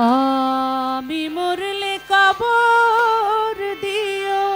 আমি মরলে কবর দিও।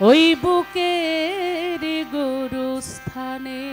ওই বুকের গুরুস্থানে।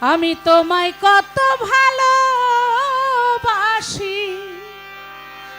আমি তোমায় কত ভালোবাসি।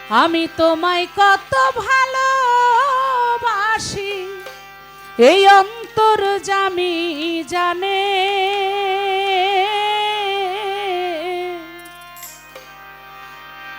আমি তোমায় কত ভালোবাসি। এই অন্তর জামি জানে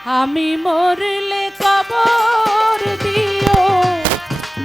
আমি মরলে কবর দিও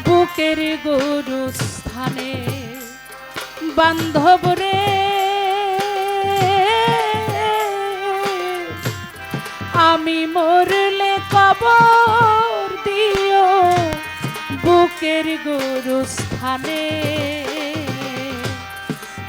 বুকের গুরুস্থানে। বান্ধব রে, আমি মরলে কবর দিও বুকের গুরুস্থানে।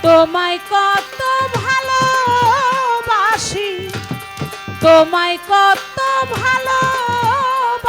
তোমায় কত তোমায় কত ভালোবাসি।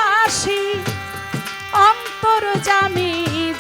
অন্তর জামি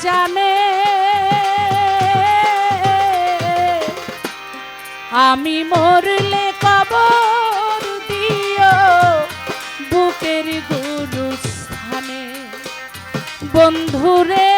জানে আমি মরলে কবর দিও বুকের গুরুস্থানে। বন্ধুরে,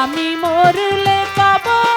আমি মরলে কবর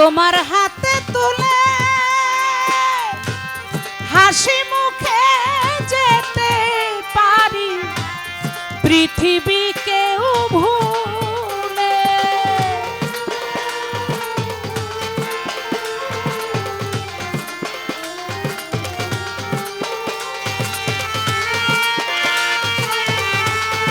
তোমার হাতে তুলে হাসি মুখে যেতে পারি। পৃথিবীকে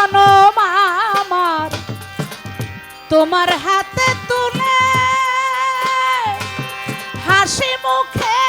আমার। তোমার হাতে তুলে হাসি মুখে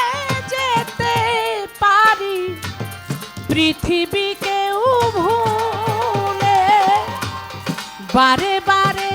যেতে পারি। পৃথিবীকে ভুলে বারে বারে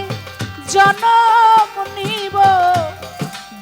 জনম নিব।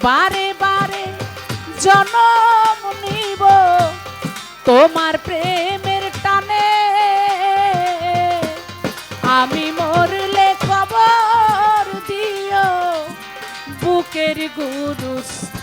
বারে বারে জনম নিব। তোমার প্রেমের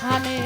গুরুস্থানে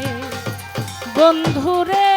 বন্ধুরে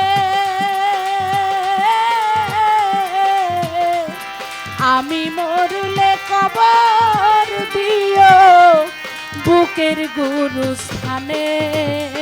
আমি মরলে কবর দিও বুকের গুরুস্থানে। আমি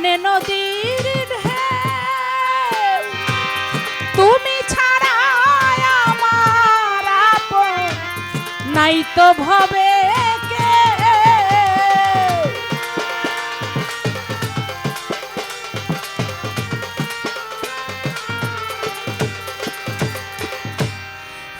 জানে নদীর তুমি ছাড়া নাই তো ভবে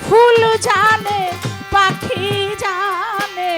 ফুল জানে পাখি জানে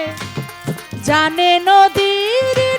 জানে নদীর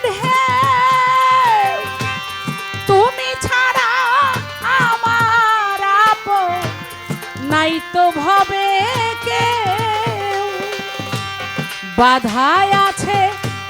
বাধায় আছে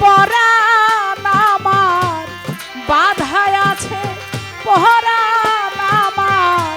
পরাণ আমার। বাধায় আছে পরাণ আমার।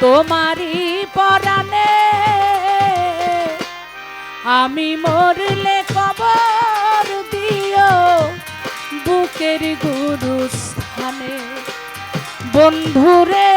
তোমারই পরাণে আমি মরলে কবর দিও বুকের গুরুস্থানে। বন্ধুরে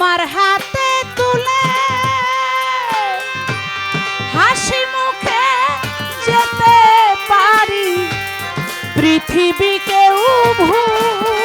তোমার হাতে তুলে। হাসি মুখে যেতে পারি পৃথিবীকে ভুলে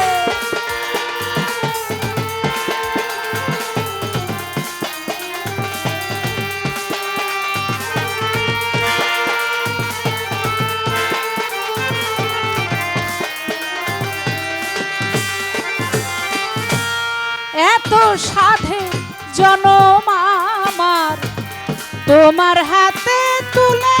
তোমার হাতে তুলে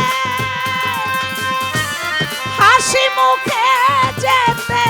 হাসি মুখে যেতে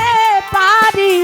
পারি।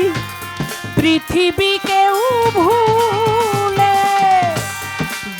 পৃথিবীকেও ভুলে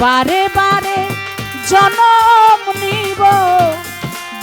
বারে বারে জনম নিব,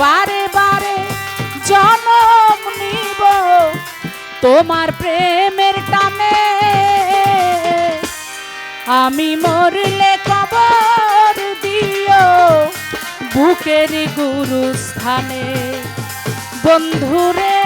বারে বারে জনম নিব। তোমার প্রেমের টানে আমি মরলে কবর বুকের গুরুস্থানে। বন্ধুরে,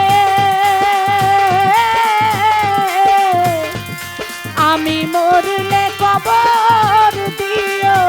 আমি মরলে কবর দিও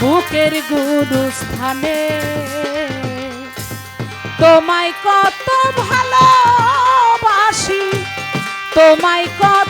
বুকের গুরু স্থানে তোমায় কত ভালোবাসি, তোমায় কত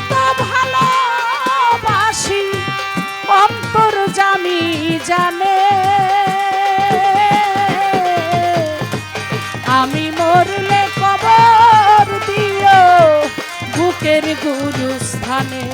গুরুস্থানে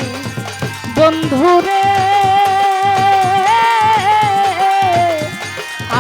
বন্ধুরে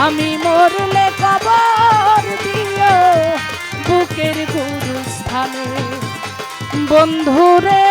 আমি মরলে কবর দিও বুকের গুরুস্থানে। বন্ধুরে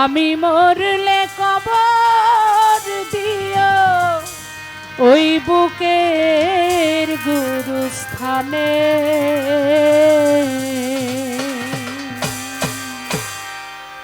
আমি মরলে কবর ওই বুকের গুরুস্থানে।